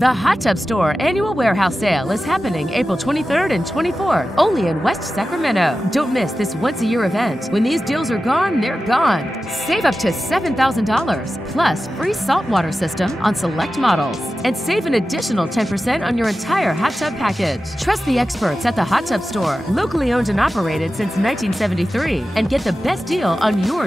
The Hot Tub Store annual warehouse sale is happening April 23rd and 24th, only in West Sacramento. Don't miss this once a year event. When these deals are gone, they're gone. Save up to $7,000 plus free saltwater system on select models and save an additional 10% on your entire hot tub package. Trust the experts at the Hot Tub Store, locally owned and operated since 1973, and get the best deal on your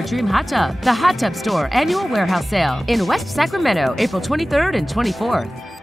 dream hot tub. The Hot Tub Store annual warehouse sale in West Sacramento, April 23rd and 24th.